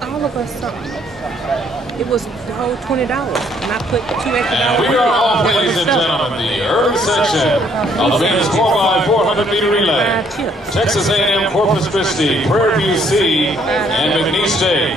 all of us something. It was the whole twenty dollars, and I put two extra And dollars. we are off, ladies and gentlemen, the early section of the men's 4x400 meter relay. Texas A&M Corpus Christi, Prairie View C, and McNeese State.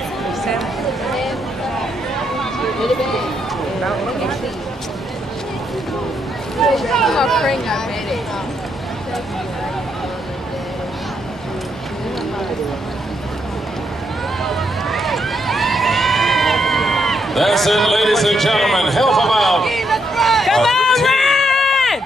That's it, ladies and gentlemen. Help them out. Come on, uh, run!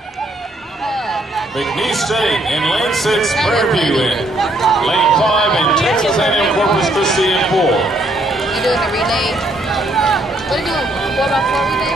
McNeese State in lane six, Prairie View in lane five, and Texas A&M Corpus Christi in four. You doing the relay? What are you doing? Four by four relay?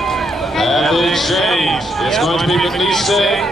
And the exchange is going to be McNeese State.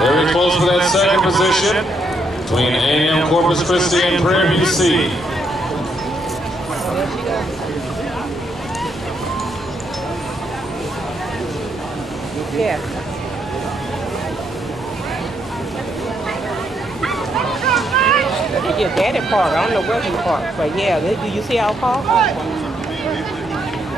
Very close for that second position between A&M Corpus Christi and Prairie View C. Yeah. Your daddy park. I don't know where he parked, but yeah, do you see our park?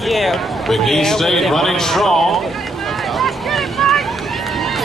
Yeah. McNeese Yeah, State running that- strong.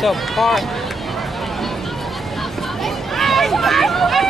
The park.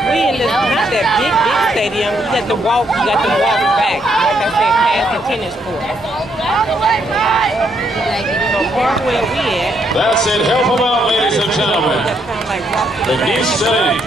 We in this not that big big stadium. You got to walk. You got to walk back. Like I said, past the tennis court. So where we at. That's it. Help them out, ladies and gentlemen. Just kind of like walk to the McNeese back. State,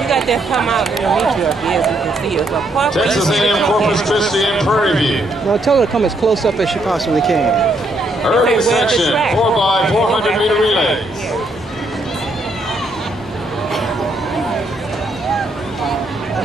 You got to come out and meet you up here so you can see us. So park where Texas A&M Corpus Christi and Prairie View. No, tell her to come as close up as she possibly can. Early section, 4x400 meter relays.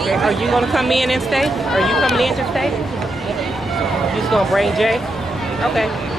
Okay, are you gonna come in and stay? Are you coming in to stay? You just gonna bring Jay? Okay.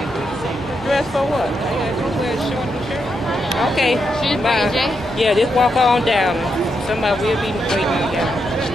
Dress for what? I just wear a short and shirt. Okay. She's bye. Jay? Yeah, just walk on down. Somebody will be waiting on down.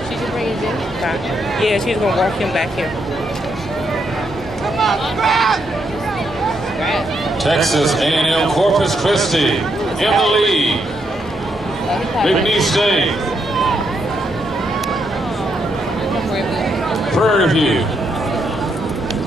She just bringing Jay? Bye. Yeah, she's gonna walk him back here. Come on, grab! Texas A&M Corpus Christi in the lead. McNeese State, Prairie View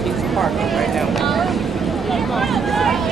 She's parking right now.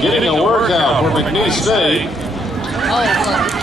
Getting a workout for McNeese State. Oh, look.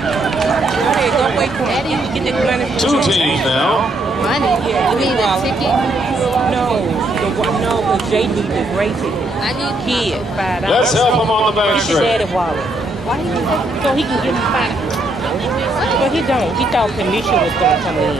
Go ahead, go wait for him. Get, get the money. from Two teams now. Money? Yeah, You mean the ticket? No, the one- no, but Jay needs the gray ticket. I need Kid, five dollars. Let's help him on the back Get your straight. daddy wallet. Why do you think So he can get five. But he don't. He thought Kanisha was gonna come in.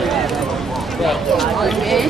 But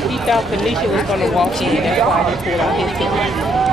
he thought Kanisha was gonna walk in. That's why he pulled out his ticket.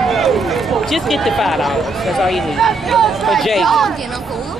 Just get the five dollars. That's all you need. For Jake. jogging, Uncle Will?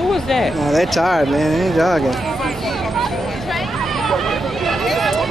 Who was that? Oh, they tired, man. They ain't jogging.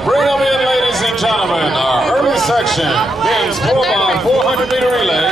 Bring them in, ladies and gentlemen. Our early section men's 4x400 meter relay.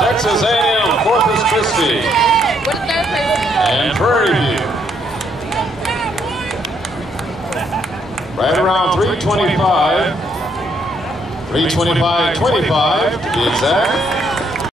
Texas A&M Corpus Christi What the third person? and Prairie View. Right around 325. 325.25 to be exact.